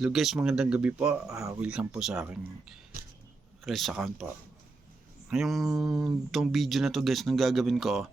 Hello guys, magandang gabi po. Ah, welcome po sa aking Reels account po. Ngayong itong video na to guys, nang gagawin ko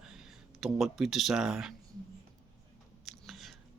tungkol po ito sa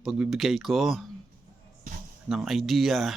pagbibigay ko ng idea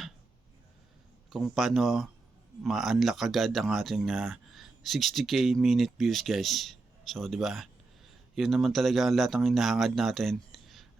kung paano ma-unlock agad ang ating ah, 60k minute views guys. So, di ba? Yun naman talaga ang lahat ng inahangad natin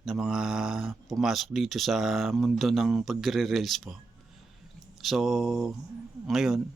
na mga pumasok dito sa mundo ng pagre-reels po. So, ngayon,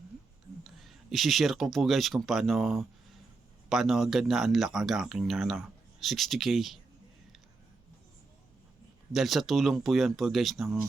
isi-share ko po guys kung paano paano agad na unlock ang aking ano, 60k. Dahil sa tulong po yan po guys ng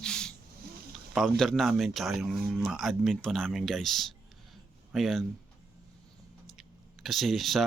founder namin tsaka yung mga admin po namin guys. Ngayon, kasi sa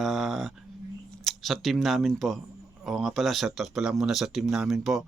sa team namin po, o nga pala, sa pala muna sa team namin po.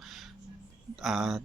At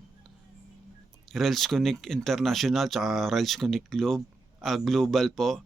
Rails Connect International tsaka Rails Connect Globe, ah, Global po.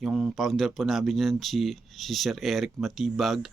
Yung founder po namin yan si, si Sir Eric Matibag.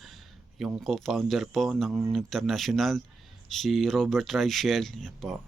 Yung co-founder po ng International si Robert Reichel. Yan po.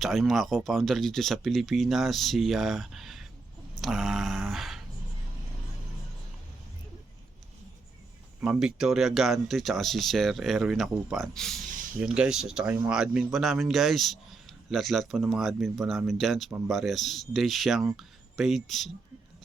Tsaka yung mga co-founder dito sa Pilipinas si ah ah, Ma'am Victoria Gante tsaka si Sir Erwin Akupan. Yun guys, at tsaka yung mga admin po namin guys. Lahat-lahat po ng mga admin po namin dyan sa Pambarias Desyang page.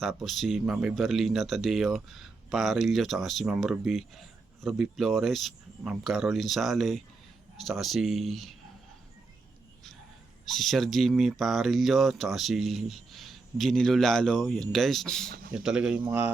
Tapos si Ma'am Eberlina Tadeo Parillo tsaka si Ma'am Ruby Ruby Flores, Ma'am Caroline Sale, tsaka si si Sir Jimmy Parillo, tsaka si Ginny Lulalo. Yan guys, yan talaga yung mga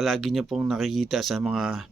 palagi niyo pong nakikita sa mga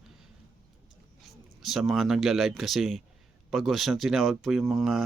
sa mga nagla-live kasi pag was na tinawag po yung mga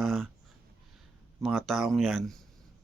mga taong yan.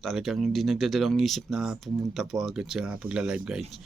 Talagang hindi nagdadalawang isip na pumunta po agad sa pagla-live guys.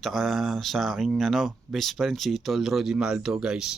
Tsaka sa aking ano best friend si Tol Rodi Maldo guys.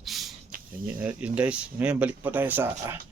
Yun, yun guys. Ngayon balik po tayo sa ah,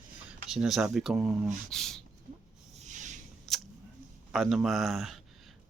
sinasabi kong paano ma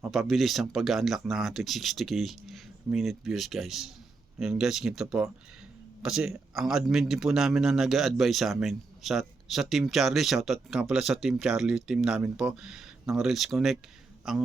mapabilis ang pag-unlock ng ating 60k minute views guys. Yan guys, ganito po. Kasi ang admin din po namin ang nag-advise sa amin. Sa sa Team Charlie, shoutout nga pala sa Team Charlie, team namin po ng Reels Connect. Ang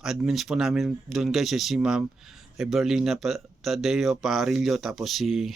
admins po namin doon guys si Ma'am Eberlina Tadeo Parillo tapos si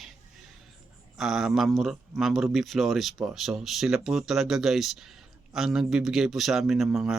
ah Ma'am, Ma'am Ruby Flores po. So sila po talaga guys ang nagbibigay po sa amin ng mga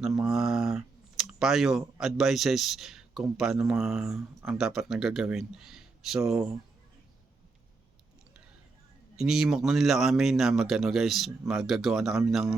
ng mga payo, advices kung paano mga ang dapat na gagawin. So, iniimok na nila kami na magano guys, magagawa na kami ng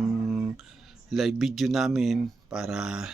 live video namin para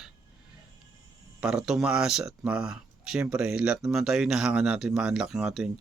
para tumaas at ma Siyempre, lahat naman tayo nahanga natin ma-unlock yung ating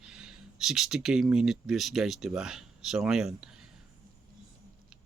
60k minute views guys, 'di ba? So ngayon,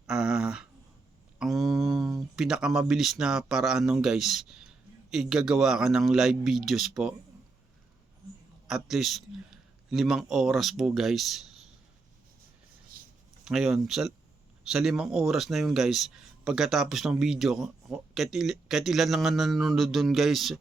ah ang pinakamabilis na paraan nung guys, igagawa ka ng live videos po. At least limang oras po guys. Ngayon, sa, sa limang oras na yun guys, pagkatapos ng video, kahit, kahit ilan lang ang nanonood dun guys,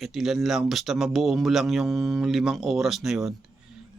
kahit ilan lang, basta mabuo mo lang yung limang oras na yon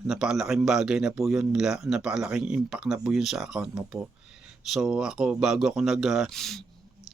napakalaking bagay na po yun, la- napakalaking impact na po yun sa account mo po. So ako bago ako nag uh,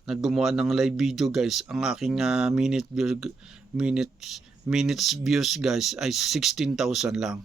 naggumawa ng live video guys, ang aking ah, minute view minutes minutes views guys ay 16,000 lang.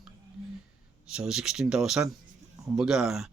So 16,000. Kumbaga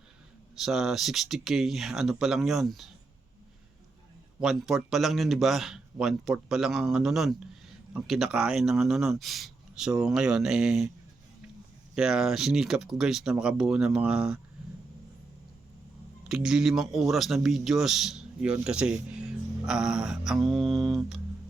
sa 60k ano pa lang 'yon. One fourth pa lang 'yun, 'di ba? One fourth pa lang ang ano nun, ang kinakain ng ano nun. So ngayon eh kaya sinikap ko guys na makabuo ng mga tiglilimang oras na videos yon kasi ah, ang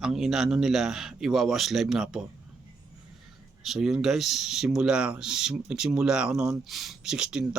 ang inaano nila iwawas live nga po. So yun guys simula sim, nagsimula ako noon 16,000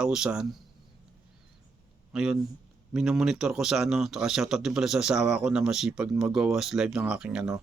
ngayon minomonitor ko sa ano taka shoutout din pala sa asawa ko na masipag magawas live ng aking ano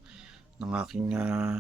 ng aking ah,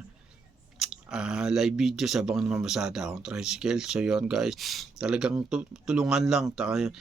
ah, live video sa habang namamasada akong tricycle. So yun guys talagang tu- tulungan lang taka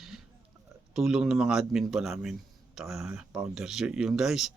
tulong ng mga admin po namin taka founders Y- yun guys.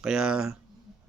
Kaya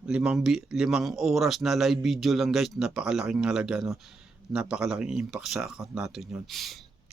limang limang oras na live video lang guys. Napakalaking halaga no? Napakalaking impact sa account natin yun.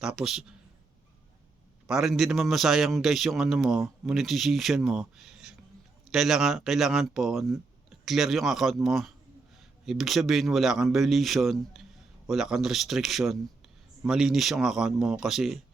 Tapos para hindi naman masayang guys yung ano mo, monetization mo, kailangan, kailangan po clear yung account mo. Ibig sabihin, wala kang violation, wala kang restriction, malinis yung account mo kasi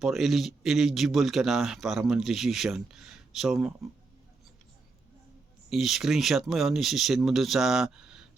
for eli- eligible ka na para monetization. So, i-screenshot mo yon i-send mo doon sa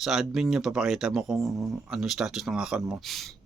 sa admin nyo, papakita mo kung ano status ng account mo.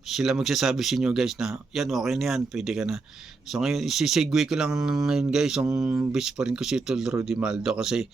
Sila magsasabi sa inyo guys na, yan, okay na yan, pwede ka na. So ngayon, isisegue ko lang ngayon guys, yung base pa rin ko si Tol Rudy Maldo kasi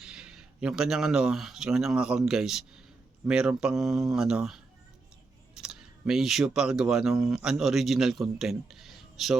yung kanyang ano, sa kanyang account guys, meron pang ano, may issue pa gawa ng unoriginal content. So,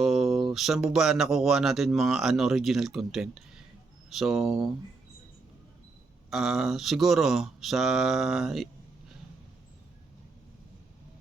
saan po ba nakukuha natin mga unoriginal content? So, ah siguro sa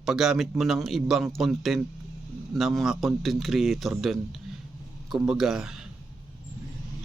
paggamit mo ng ibang content ng mga content creator din. Kumbaga,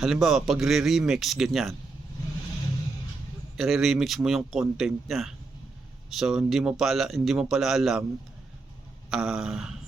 halimbawa, pag re-remix, ganyan. I-remix mo yung content niya. So, hindi mo pala, hindi mo pala alam, ah,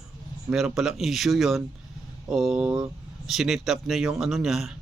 meron palang issue yon o sinit up niya yung ano niya,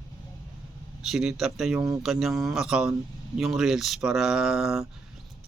sinit up na yung kanyang account, yung reels para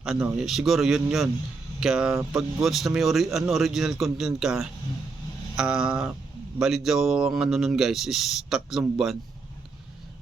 ano, siguro yun yun. Kaya pag once na may ori- ano, original content ka, ah valid daw ang ano nun guys is tatlong buwan.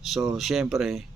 So, syempre,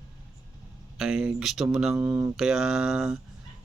ay gusto mo nang kaya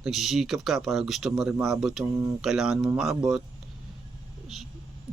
nagsisikap ka para gusto mo rin maabot yung kailangan mo maabot.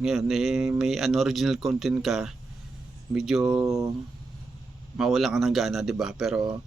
Ngayon, eh, may unoriginal content ka, medyo mawala ka ng gana, 'di ba? Pero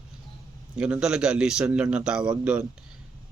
ganun talaga, lesson learn na tawag doon.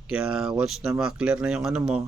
Kaya once na ma-clear na yung ano mo,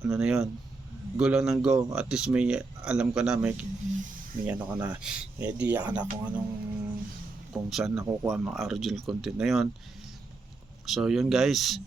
ano na 'yon? Go lang ng go. At least may alam ka na, may may ano ka na, may idea ka na kung anong kung saan nakukuha mga original content na 'yon. So, yun guys.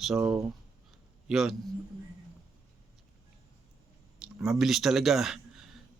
So, yun. Mabilis talaga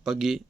pag i-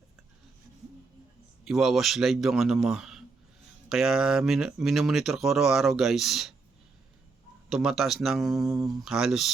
iwawash live yung ano mo. Kaya min- minomonitor ko araw-araw guys. Tumataas ng halos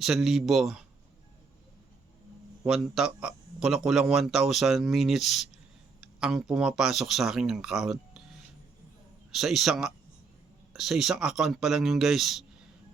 isang libo. One ta- ah, kulang-kulang 1,000 minutes ang pumapasok sa aking account. Sa isang sa isang account pa lang yung guys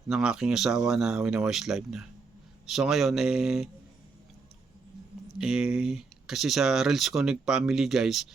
ng aking asawa na winawash live na. So ngayon eh eh kasi sa Reels Connect family guys,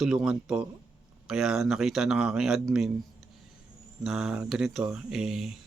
tulungan po. Kaya nakita ng aking admin na ganito eh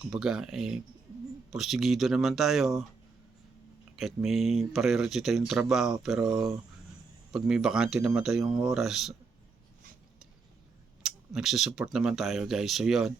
kumbaga eh porsigido naman tayo. Kahit may priority tayong trabaho pero pag may bakante naman tayong oras nagsusupport naman tayo guys. So yon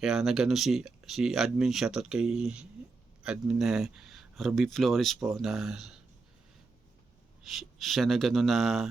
kaya nagano si si admin shoutout kay admin na Ruby Flores po na si- siya na gano na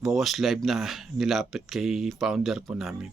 bawas live na nilapit kay founder po namin.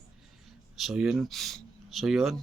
So yun. So yun.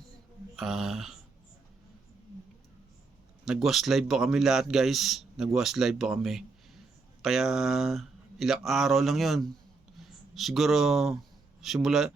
Ah nagwas live po kami lahat guys. Nagwas live po kami. Kaya ilang araw lang yun. Siguro simula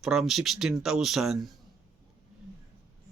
from 16,000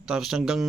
tapos hanggang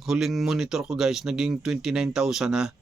huling monitor ko guys naging 29,000 na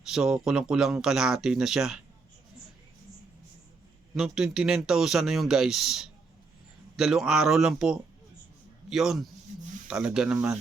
so kulang-kulang kalahati na siya. Nung 29,000 na yung guys dalawang araw lang po. Yon talaga naman.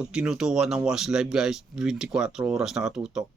Pag tinutukan ng was live guys 24 oras nakatutok.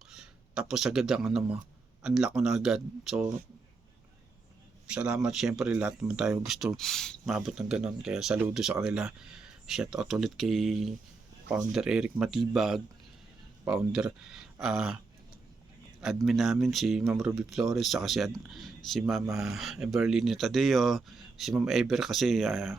Tapos agad ang ano mo unlock ko na agad. So salamat syempre lahat naman tayo gusto maabot ng ganun. Kaya saludo sa kanila shout out ulit kay founder Eric Matibag. Founder ah admin namin si Ma'am Ruby Flores saka si, si Mama Eberlini Tadeo. Si Ma'am Eber kasi ah,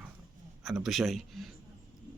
ano pa siya eh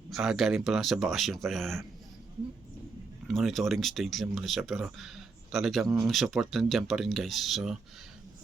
kagaling pa lang sa bakasyon kaya monitoring stage lang muna siya. Pero talagang support nandiyan pa rin guys. So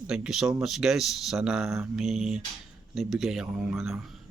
thank you so much guys. Sana may naibigay akong ano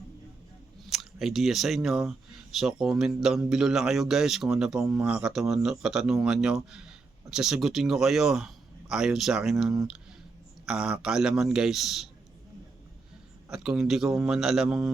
idea sa inyo so comment down below lang kayo guys kung ano pang mga katanungan, katanungan nyo at sasagutin ko kayo ayon sa akin ng ah, kaalaman guys at kung hindi ko man alam ang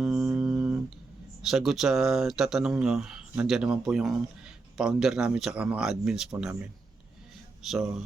sagot sa tatanong nyo nandyan naman po yung founder namin tsaka mga admins po namin. So,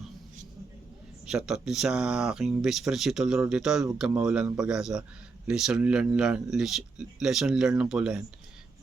shoutout din sa aking best friend si Tolro dito. Huwag kang mawala ng pag-asa. Lesson learn, learn les- lesson learn ng pula yan.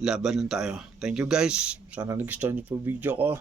Laban lang tayo. Thank you guys. Sana nagustuhan niyo po video ko.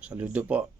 Saludo po.